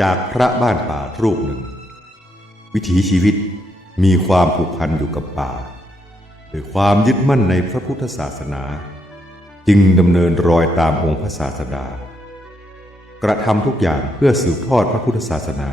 จากพระบ้านป่ารูปหนึ่ง วิถีชีวิตมีความผูกพันอยู่กับป่าโดยความยึดมั่นในพระพุทธศาสนา จึงดำเนินรอยตามองค์พระศาสดา กระทำทุกอย่างเพื่อสืบทอดพระพุทธศาสนา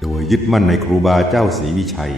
โดยยึดมั่นในครูบาเจ้าศรีวิชัย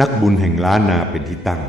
นักบุญแห่งล้านนาเป็นที่ตั้ง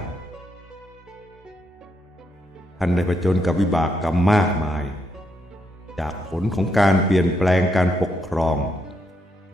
ท่านได้ผจญกับวิบากกรรมมากมาย จากผลของการเปลี่ยนแปลงการปกครอง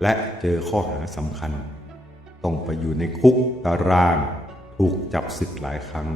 และเจอข้อหาสำคัญ ต้องไปอยู่ในคุกตาราง ถูกจับศึกหลายครั้ง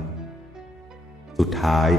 สุดท้าย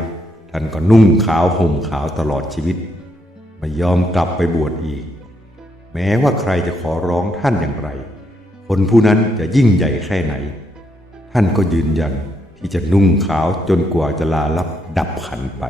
ท่านก็นุ่งขาวห่มขาวตลอดชีวิต ไม่ยอมกลับไปบวชอีก แม้ว่าใครจะขอร้องท่านอย่างไร คนผู้นั้นจะยิ่งใหญ่แค่ไหน ท่านก็ยืนยันที่จะนุ่งขาวจนกว่าจะลาลับดับขันไป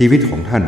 ชีวิตของท่าน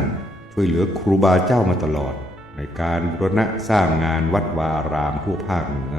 ช่วยเหลือครูบาเจ้ามาตลอด ในการบูรณะสร้างงานวัดวาอารามทั่วภาคเหนือ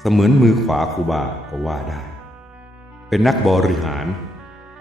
เสมือนมือขวาครูบาก็ว่าได้ เป็นนักบริหาร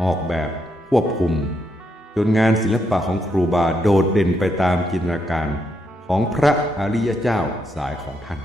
ออกแบบควบคุม จนงานศิลปะของครูบาโดดเด่นไปตามจินตนาการของพระอริยเจ้าสายของท่าน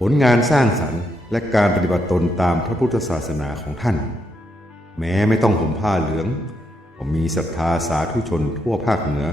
ผลงานสร้างสรรค์และการปฏิบัติตนตามพระพุทธศาสนาของท่าน แม้ไม่ต้องห่มผ้าเหลืองก็มีศรัทธาสาธุชนทั่วภาคเหนือ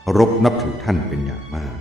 เคารพนับถือท่านเป็นอย่างมาก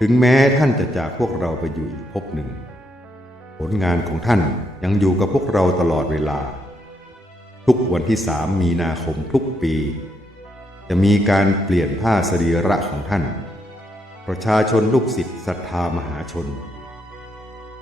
ถึงแม้ท่านจะจากพวกเราไปอยู่อีกภพหนึ่ง ผลงานของท่านยังอยู่กับพวกเราตลอดเวลา ทุกวันที่สามมีนาคมทุกปี จะมีการเปลี่ยนผ้าสรีระของท่าน ประชาชนลูกศิษย์ศรัทธามหาชน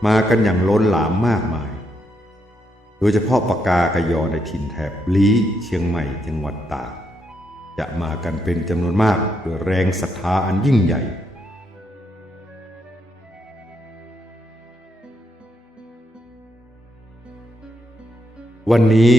มากันอย่างล้นหลามมากมาย ดยเฉพาะปากากยอในถิ่นแถบลี้เชียงใหม่จังหวัดตากจะมากันเป็นจำนวนมากด้วยแรงศรัทธาอันยิ่งใหญ่ วันนี้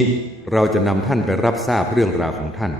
เราจะนำท่านไปรับทราบเรื่องราวของท่าน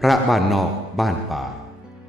พระบ้านนอกบ้านป่า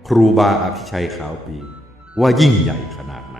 ครูบาอภิชัยขาวปี ว่ายิ่งใหญ่ขนาดไหน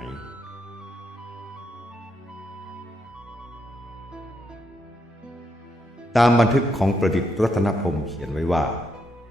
ตามบันทึกของประดิษฐ์รัตนพรมเขียนไว้ว่า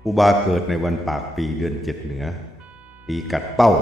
ครูบาเกิดในวันปากปีเดือนเจ็ดเหนือ ปีกัดเป้า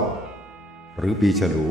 หรือปีฉลู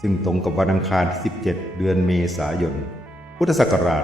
ซึ่งตรงกับวันอังคารที่ 17 เดือนเมษายน พุทธศักราช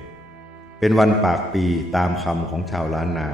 2431 เป็นวันปากปีตามคำของชาวล้านนา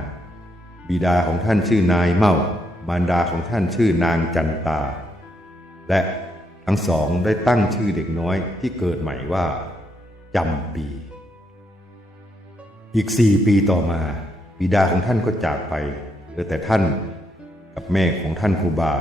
บิดาของท่านชื่อนายเม่ามารดาของท่านชื่อนางจันตา และทั้งสองได้ตั้งชื่อเด็กน้อยที่เกิดใหม่ว่าจำปี อีกสี่ปีต่อมาบิดาของท่านก็จากไปเหลือแต่ท่านกับแม่ของท่านครูบา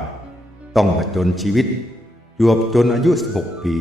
ต้องผจญชีวิตจวบจนอายุ 16 ปี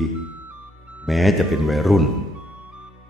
แม้จะเป็นวัยรุ่น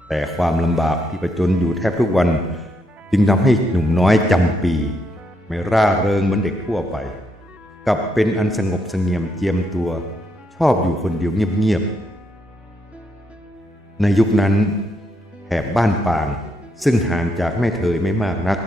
แต่ความลำบากที่ผจญอยู่แทบทุกวัน จึงทำให้หนุ่มน้อยจำปี ไม่ร่าเริงเหมือนเด็กทั่วไปกลับเป็นอันสงบสงี่ยมเจียมตัว ชอบอยู่คนเดียวเงียบๆในยุคนั้นแถบบ้านปาง ซึ่งห่างจากแม่เถยไม่มากนัก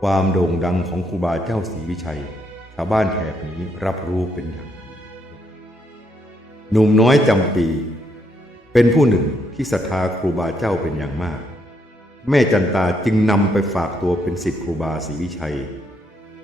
ความโด่งดังของครูบาเจ้าศรีวิชัย ชาวบ้านแถบนี้รับรู้เป็นอย่างหนุ่มน้อยจำปี เป็นผู้หนึ่งที่ศรัทธาครูบาเจ้าเป็นอย่างมาก แม่จันตาจึงนำไปฝากตัวเป็นศิษย์ครูบาศรีวิชัย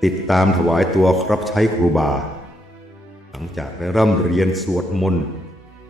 ติดตามถวายตัวรับใช้ครูบา หลังจากได้ร่ำเรียนสวดมนต์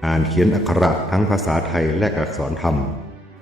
อ่านเขียนอักขระทั้งภาษาไทยและอักษรธรรม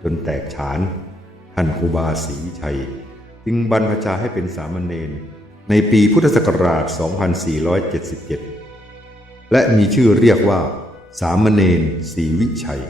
จนแตกฉาน ท่านครูบาศรีวิชัย จึงบรรพชาให้เป็นสามเณรในปีพุทธศักราช 2477 และมีชื่อเรียกว่า สามเณรศรีวิชัย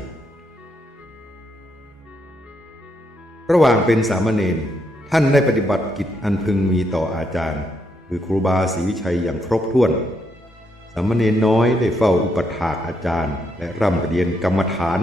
ระหว่างเป็นสามเณรท่านได้ปฏิบัติกิจอันพึงมีต่ออาจารย์ คือครูบาศรีวิชัยอย่างครบถ้วน สามเณรน้อยได้เฝ้าอุปถากอาจารย์ และร่ำเรียนกรรมฐาน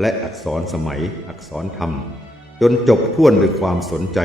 และอักษรสมัยอักษรธรรม จนจบท่วนด้วยความสนใจ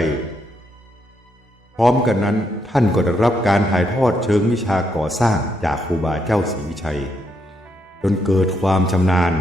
พร้อมกันนั้นท่านก็ได้รับการถ่ายทอดเชิงวิชาก่อสร้างจากครูบาเจ้าศรีวิชัย จนเกิดความชำนาญ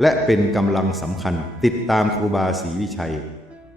และเป็นกำลังสำคัญติดตามครูบาศรีวิชัย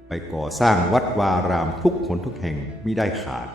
ไปก่อสร้างวัดวารามทุกหนทุกแห่งมิได้ขาด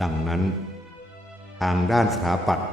ดังนั้น ทางด้านสถาปัตย์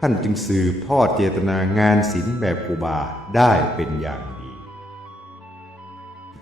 ท่านจึงสืบทอดเจตนางานศิลป์แบบครูบาได้เป็นอย่าง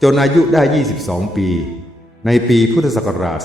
จนอายุได้ 22 ปี ในปีพุทธศักราช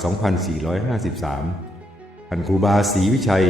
2453ท่านครูบาศรีวิชัย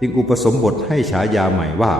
จึงอุปสมบทให้ฉายาใหม่ว่า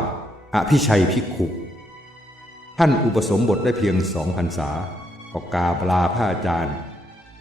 อภิชัยภิกขุท่านอุปสมบทได้เพียงสองพรรษาก็กาบลาพระอาจารย์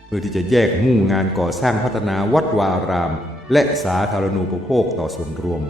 เพื่อที่จะแยกมุ่งงานก่อสร้างพัฒนาวัดวาราม และสาธารณูปโภคต่อส่วนรวม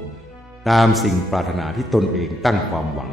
ตามสิ่งปรารถนาที่ตนเองตั้งความหวัง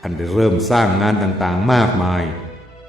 ท่านได้เริ่มสร้างงานต่างๆมากมาย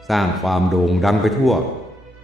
สร้างความโด่งดังไปทั่ว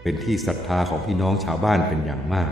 เป็นที่ศรัทธาของพี่น้องชาวบ้านเป็นอย่างมาก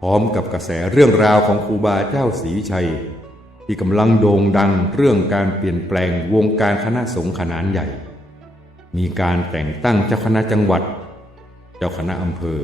พร้อมกับกระแสเรื่องราวของครูบาเจ้าศรีชัย ที่กำลังโด่งดังเรื่องการเปลี่ยนแปลงวงการคณะสงฆ์ขนาดใหญ่ มีการแต่งตั้งเจ้าคณะจังหวัด เจ้าคณะอำเภอ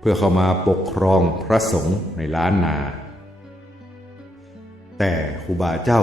เพื่อเข้ามาปกครองพระสงฆ์ในล้านนา แต่ครูบาเจ้า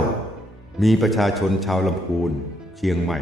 มีประชาชนชาวลำพูนเชียงใหม่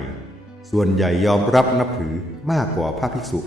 ส่วนใหญ่ยอมรับนับถือมากกว่าพระภิกษุ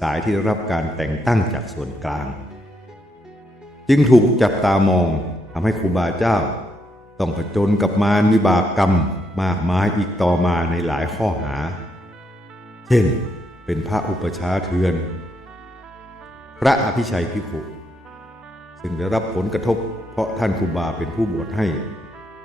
สายที่ได้รับการแต่งตั้งจากส่วนกลาง จึงถูกจับตามองทำให้ครูบาเจ้า ต้องผจญกับมารวิบากกรรมมากมายอีกต่อมาในหลายข้อหา เช่น เป็นพระอุปชาเถือน พระอภิชัยพิขุซึ่งได้รับผลกระทบเพราะท่านครูบาเป็นผู้บวชให้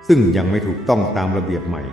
ซึ่งยังไม่ถูกต้องตามระเบียบใหม่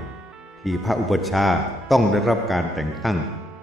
ที่พระอุปชาต้องได้รับการแต่งตั้ง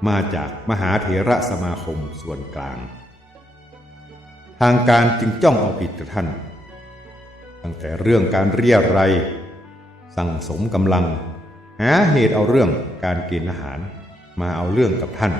มาจากมหาเถระสมาคมส่วนกลาง ทางการจึงจ้องเอาผิดกับท่าน ตั้งแต่เรื่องการเรียรัยสั่งสมกำลัง หาเหตุเอาเรื่องการกณฑ์อาหารมาเอาเรื่องกับท่าน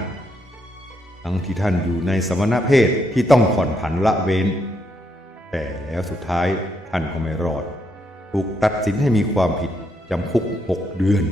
ทั้งที่ท่านอยู่ในสมณเพศที่ต้องผ่อนผันละเว้น แต่แล้วสุดท้ายท่านก็ไม่รอด ถูกตัดสินให้มีความผิดจำคุกหกเดือน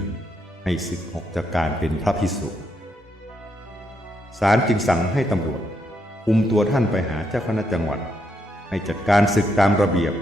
ให้ศึกออกจากการเป็นพระพิสุศาลจึงสั่งให้ตำรวจคุมตัวท่านไปหาเจ้าคณะจังหวัด ให้จัดการศึกตามระเบียบ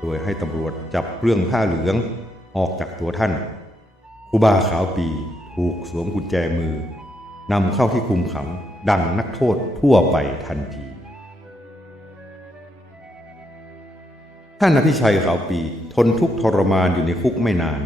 โดยให้ตำรวจจับเรื่องผ้าเหลืองออกจากตัวท่านครูบาขาวปีถูกสวมกุญแจมือนำเข้าที่คุมขังดังนักโทษทั่วไปทันที ท่านอภิชัยขาวปีทนทุกทรมานอยู่ในคุกไม่นาน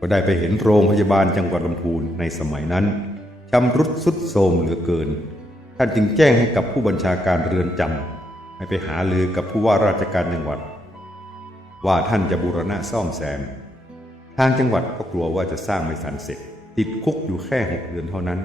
ก็ได้ไปเห็นโรงพยาบาลจังหวัดลำพูนในสมัยนั้นชำรุดสุดโทรมเหลือเกิน ท่านจึงแจ้งให้กับผู้บัญชาการเรือนจำให้ไปหาลือกับผู้ว่าราชการจังหวัด ว่าท่านจะบูรณะซ่อมแซม ทางจังหวัดก็กลัวว่าจะสร้างไม่ทันเสร็จ ติดคุกอยู่แค่หกเดือนเท่านั้น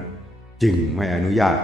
จึงไม่อนุญาต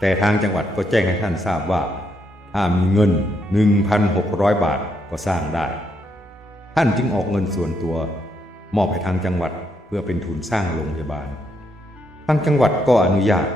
แต่ทางจังหวัดก็แจ้งให้ท่านทราบว่าถ้ามีเงิน 1,600 บาทก็สร้างได้ ท่านจึงออกเงินส่วนตัว มอบให้ทางจังหวัดเพื่อเป็นทุนสร้างโรงพยาบาล ทางจังหวัดก็อนุญาต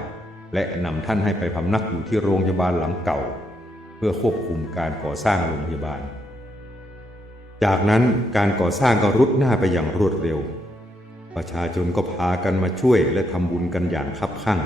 และนำท่านให้ไปพำนักอยู่ที่โรงพยาบาลหลังเก่า เพื่อควบคุมการก่อสร้างโรงพยาบาล จากนั้นการก่อสร้างก็รุดหน้าไปอย่างรวดเร็ว ประชาชนก็พากันมาช่วยและทำบุญกันอย่างคับคั่ง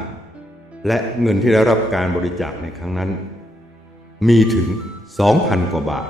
และเงินที่ได้รับการบริจาคในครั้งนั้น มีถึง 2,000 กว่าบาท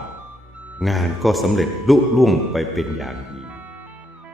งานก็สำเร็จลุล่วงไปเป็นอย่างดี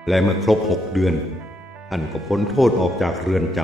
และเมื่อครบ6เดือน ท่านก็พ้นโทษออกจากเรือนจ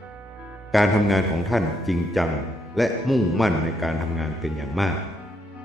ำ การทำงานของท่านจริงจังและมุ่งมั่นในการทำงานเป็นอย่างมาก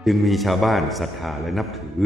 จึงมีชาวบ้านศรัทธาและนับถือ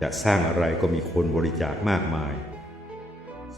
จะสร้างอะไรก็มีคนบริจาคมากมาย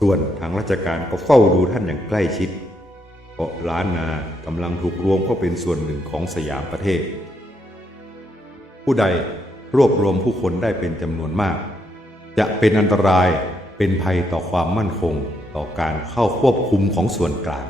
ส่วนทางราชการก็เฝ้าดูท่านอย่างใกล้ชิดเพราะล้านนากำลังถูกรวมเข้าเป็นส่วนหนึ่งของสยามประเทศ ผู้ใด รวบรวมผู้คนได้เป็นจำนวนมาก จะเป็นอันตรายเป็นภัยต่อความมั่นคงต่อการเข้าควบคุมของส่วนกลาง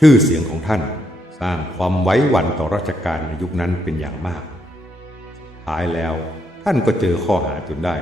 ชื่อเสียงของท่านสร้างความไว้หวันต่อราชการในยุคนั้นเป็นอย่างมากท้ายแล้วท่านก็เจอข้อหาจนได้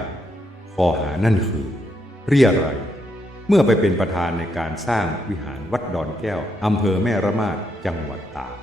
ข้อหานั่นคือ เรียอะไรเมื่อไปเป็นประธานในการสร้างวิหารวัดดอนแก้วอำเภอแม่ระมาดจังหวัดตาก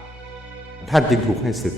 ท่านจึงถูกให้ศึก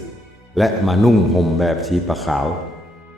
และมานุ่งห่มแบบชีปะขาว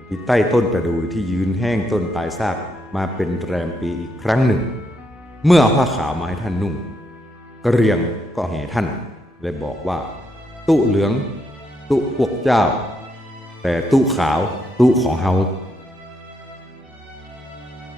ที่ใต้ต้นประดู่ที่ยืนแห้งต้นตายซากมาเป็นแรมปีอีกครั้งหนึ่ง เมื่อผ้าขาวมาให้ท่านนุ่งกระเรียงก็แห่ท่านและบอกว่า ตุเหลือง ตุพวกเจ้า แต่ตุขาวตุของเฮา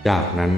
จากนั้น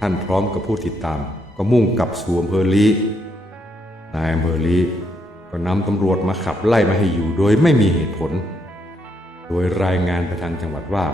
ท่านพร้อมกับผู้ติดตามก็มุ่งกลับสู่อำเภอลีนายอำเภอลี ก็นำตำรวจมาขับไล่มาให้อยู่โดยไม่มีเหตุผล โดยรายงานไปทางจังหวัดว่า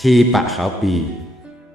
ชีปะขาวปี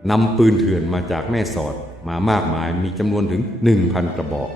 นำปืนเถื่อนมาจากแม่สอดมามากมายมีจำนวนถึง 1,000 กระบอก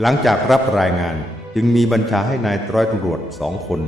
หลังจากรับรายงานจึงมีบัญชาให้นายร้อยตำรวจสองคน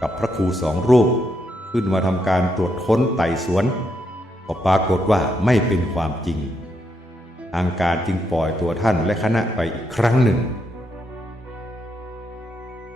กับพระครูสองรูป ขึ้นมาทำการตรวจค้นไต่สวน ก็ปรากฏว่าไม่เป็นความจริง ทางการจึงปล่อยตัวท่านและคณะไปอีกครั้งหนึ่ง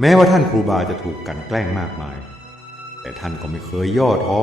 แม้ว่าท่านครูบาจะถูกกันแกล้งมากมาย แต่ท่านก็ไม่เคยย่อท้อ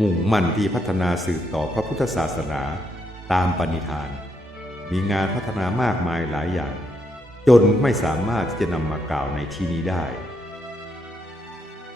มุ่งมั่นที่พัฒนาสืบต่อพระพุทธศาสนาตามปณิธาน มีงานพัฒนามากมายหลายอย่าง จนไม่สามารถที่จะนำมากล่าวในที่นี้ได้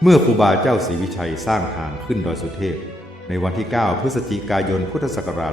เมื่อครูบาเจ้าศรีวิชัยสร้างทางขึ้นดอยสุเทพ ในวันที่ 9 พฤศจิกายน พุทธศักราช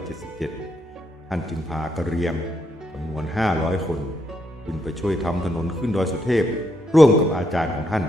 2477 ท่านจึงพากระเรียงจำนวน 500 คน ขึ้นไปช่วยทำถนนขึ้นดอยสุเทพ ร่วมกับอาจารย์ของท่าน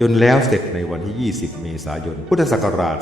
จนแล้วเสร็จในวันที่ 20 เมษายน พุทธศักราช 2478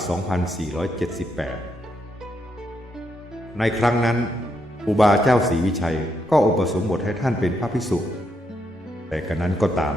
ในครั้งนั้นครูบาเจ้าศรีวิชัยก็อุปสมบทให้ท่านเป็นพระภิกษุ แต่กระนั้นก็ตาม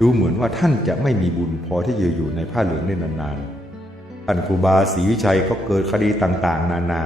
ดูเหมือนว่าท่านจะไม่มีบุญพอที่จะอยู่ในผ้าเหลืองได้นานๆ ท่านครูบาศรีวิชัยก็เกิดคดีต่างๆ นานา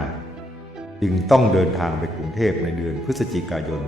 จึงต้องเดินทางไปกรุงเทพในเดือนพฤศจิกายน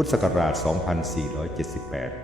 พุทธศักราช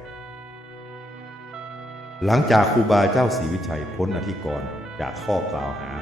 2478 หลังจากครูบาเจ้าศรีวิชัยพ้นอธิกรณ์จากข้อกล่าวหา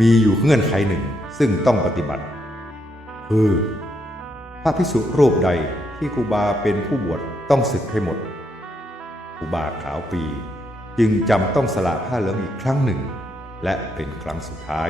มีอยู่เงื่อนไขหนึ่งซึ่งต้องปฏิบัติ คือพระภิกษุรูปใดที่ครูบาเป็นผู้บวชต้องศึกให้หมดครูบาขาวปีจึงจำต้องสละผ้าเหลืองอีกครั้งหนึ่ง และเป็นครั้งสุดท้าย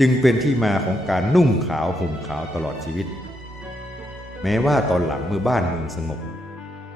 จึงเป็นที่มาของการนุ่งขาวห่มขาวตลอดชีวิต แม้ว่าตอนหลังเมื่อบ้านเมืองสงบ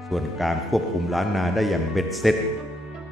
ส่วนการควบคุมล้านนาได้อย่างเบ็ดเสร็จ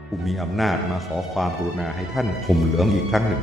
ผู้มีอำนาจมาขอความกรุณาให้ท่านห่มเหลืองอีกครั้งหนึ่ง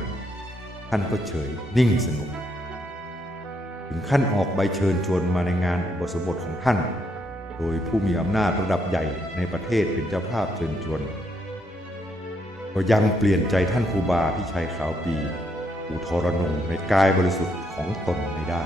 ท่านก็เฉยนิ่งสงบถึงขั้นออกใบเชิญชวนมาในงานอุปสมบทของท่าน โดยผู้มีอำนาจระดับใหญ่ในประเทศเป็นเจ้าภาพเชิญชวน ก็ยังเปลี่ยนใจท่านครูบาพิชัยขาวปีอุทรนงในกายบริสุทธิ์ของตนไม่ได้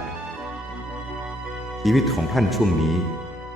ชีวิตของท่านช่วงนี้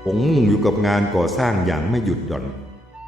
คงมุ่งอยู่กับงานก่อสร้างอย่างไม่หยุดหย่อน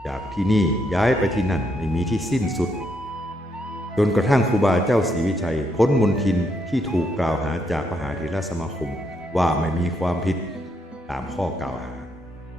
จากที่นี่ย้ายไปที่นั่นไม่มีที่สิ้นสุด จนกระทั่งครูบาเจ้าศรีวิชัยพ้นมนทินที่ถูกกล่าวหาจากมหาเถรสมาคมว่าไม่มีความผิดตามข้อกล่าวหา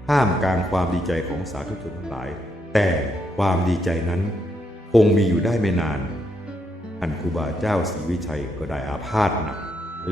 ห้ามกลางความดีใจของสาธุชนทั้งหลาย แต่ความดีใจนั้นคงมีอยู่ได้ไม่นานท่านครูบาเจ้าศรีวิชัยก็ได้อาพาธหนัก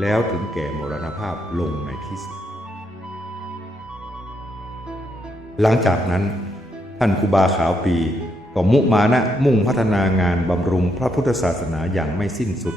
แล้วถึงแก่มรณภาพลงในที่สุด หลังจากนั้น ท่านครูบาขาวปีก็มุมานะมุ่งพัฒนางานบำรุงพระพุทธศาสนาอย่างไม่สิ้นสุด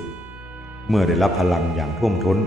เมื่อได้รับพลังอย่างท่วมท้น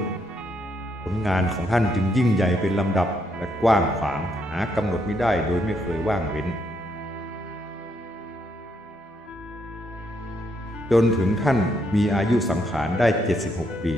ผลงานของท่านจึงยิ่งใหญ่เป็นลำดับและกว้างขวางหากำหนดไม่ได้โดยไม่เคยว่างเว้น จนถึงท่านมีอายุสังขารได้ 76 ปี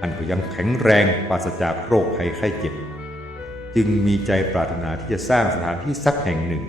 ท่านก็ยังแข็งแรงปราศจากโรคภัยไข้เจ็บ จึงมีใจปรารถนาที่จะสร้างสถานที่สักแห่งหนึ่ง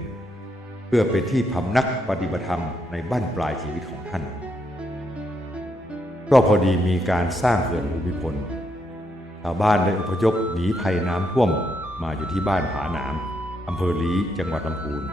เพื่อเป็นที่พำนักปฏิบัติธรรมในบ้านปลายชีวิตของท่าน ก็พอดีมีการสร้างเขื่อนภูมิพลชาวบ้านได้อพยพหนีภัยน้ำท่วมมาอยู่ที่บ้านผาหนามอำเภอลีจังหวัดลำพูน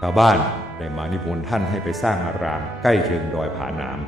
ชาวบ้านได้มานิมนต์ท่านให้ไปสร้างอารามใกล้เชิงดอยผาหนาม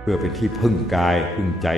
เพื่อเป็นที่พึ่งกายพึ่งใจ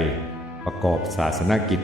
ประกอบศาสนกิจ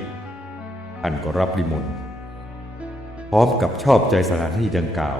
ท่านก็รับนิมนพร้อมกับชอบใจสถานที่ดังกล่าว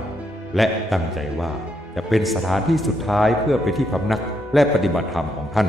และตั้งใจว่าจะเป็นสถานที่สุดท้ายเพื่อเป็นที่พำนักและปฏิบัติธรรมของท่าน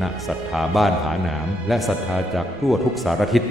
ณศรัทธาบ้านผาหนามและศรัทธาจากทั่วทุกสารทิศ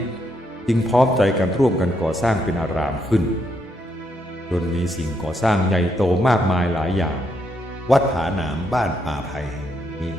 จึงพร้อมใจกันร่วมกันก่อสร้างเป็นอารามขึ้น จนมีสิ่งก่อสร้างใหญ่โตมากมายหลายอย่าง วัดผาหนามบ้านป่าไผ่แห่งนี้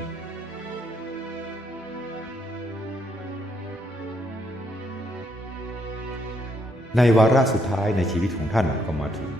ในวาระสุดท้ายในชีวิตของท่านก็มาถึง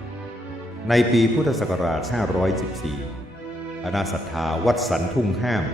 ในปีพุทธศักราช 514คณะศรัทธาวัดสันทุ่งห้าม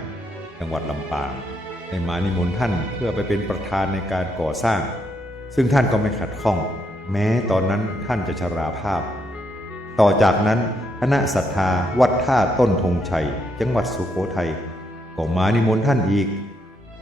จังหวัดลำปางได้มานิมนต์ท่านเพื่อไปเป็นประธานในการก่อสร้าง ซึ่งท่านก็ไม่ขัดข้อง แม้ตอนนั้นท่านจะชราภาพ ต่อจากนั้นคณะศรัทธาวัดท่าต้นธงชัย จังหวัดสุโขทัยก็มานิมนต์ท่านอีก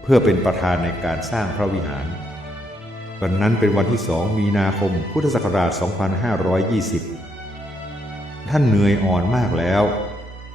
เพื่อเป็นประธานในการสร้างพระวิหาร วันนั้นเป็นวันที่สองมีนาคมพุทธศักราช 2520 ท่านเหนื่อยอ่อนมากแล้ว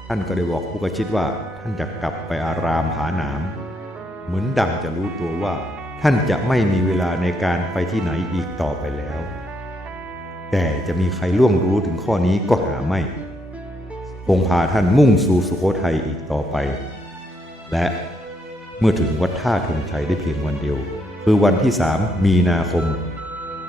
ท่านก็ได้บอกผู้กระชิดว่าท่านจะกลับไปอารามผาหนาม เหมือนดังจะรู้ตัวว่า ท่านจะไม่มีเวลาในการไปที่ไหนอีกต่อไปแล้ว แต่จะมีใครล่วงรู้ถึงข้อนี้ก็หาไม่คงพาท่านมุ่งสู่สุโขทัยอีกต่อไป และ เมื่อถึงวัดท่าธงชัยได้เพียงวันเดียว คือวันที่ 3 มีนาคม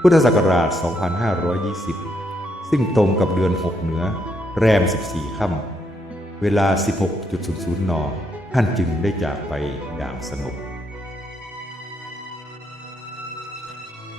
พุทธศักราช 2520 ซึ่งตรงกับเดือน 6 เหนือ แรม 14 ค่ำเวลา 16.00 น ท่านจึงได้จากไปอย่างสงบ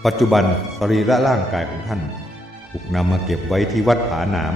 ปัจจุบันสรีระร่างกายของท่านถูกนำมาเก็บไว้ที่วัดผาหนาม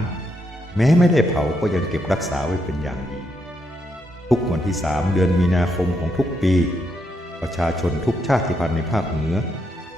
แม้ไม่ได้เผาก็ยังเก็บรักษาไว้เป็นอย่างดี ทุกวันที่สามเดือนมีนาคมของทุกปี ประชาชนทุกชาติพันธุ์ในภาคเหนือ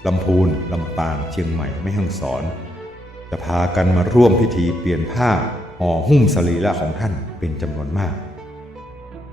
ลำพูนลำปางเชียงใหม่แม่ฮ่องสอน จะพากันมาร่วมพิธีเปลี่ยนผ้าห่อหุ้มสรีระของท่านเป็นจำนวนมาก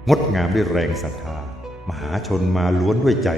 งดงามด้วยแรงศรัทธามหาชนมาล้วนด้วยใจ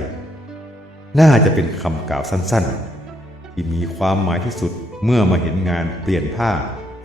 น่าจะเป็นคำกล่าวสั้นๆ ที่มีความหมายที่สุดเมื่อมาเห็นงานเปลี่ยนผ้า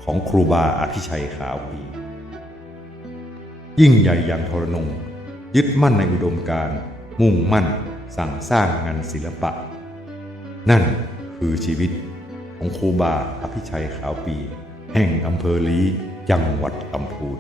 ของครูบาอภิชัยขาวปี ยิ่งใหญ่อย่างทรนงยึดมั่นในอุดมการมุ่งมั่นสั่งสร้างงานศิลปะ นั่นคือชีวิตของครูบาอภิชัยขาวปี แห่งอำเภอลีจังหวัดลำพูน